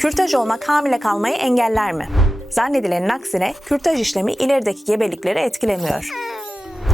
Kürtaj olmak hamile kalmayı engeller mi? Zannedilenin aksine kürtaj işlemi ilerideki gebelikleri etkilemiyor.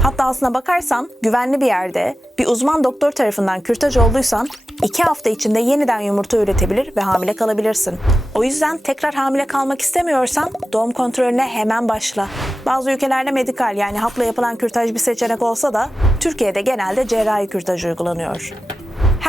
Hatta aslına bakarsan güvenli bir yerde bir uzman doktor tarafından kürtaj olduysan 2 hafta içinde yeniden yumurta üretebilir ve hamile kalabilirsin. O yüzden tekrar hamile kalmak istemiyorsan doğum kontrolüne hemen başla. Bazı ülkelerde medikal yani hapla yapılan kürtaj bir seçenek olsa da Türkiye'de genelde cerrahi kürtaj uygulanıyor.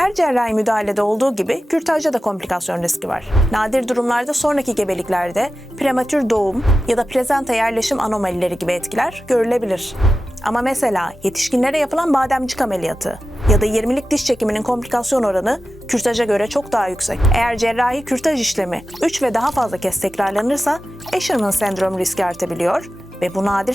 Her cerrahi müdahalede olduğu gibi kürtajda da komplikasyon riski var. Nadir durumlarda sonraki gebeliklerde prematür doğum ya da plazenta yerleşim anomalileri gibi etkiler görülebilir. Ama mesela yetişkinlere yapılan bademcik ameliyatı ya da 20'lik diş çekiminin komplikasyon oranı kürtaja göre çok daha yüksek. Eğer cerrahi kürtaj işlemi 3 ve daha fazla kez tekrarlanırsa Asherman sendrom riski artabiliyor ve bu nadir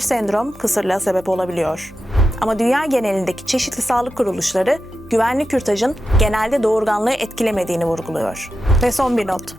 sendrom kısırlığa sebep olabiliyor. Ama dünya genelindeki çeşitli sağlık kuruluşları güvenli kürtajın genelde doğurganlığı etkilemediğini vurguluyor. Ve son bir not.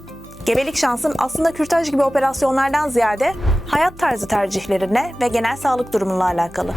Gebelik şansın aslında kürtaj gibi operasyonlardan ziyade hayat tarzı tercihlerine ve genel sağlık durumunla alakalı.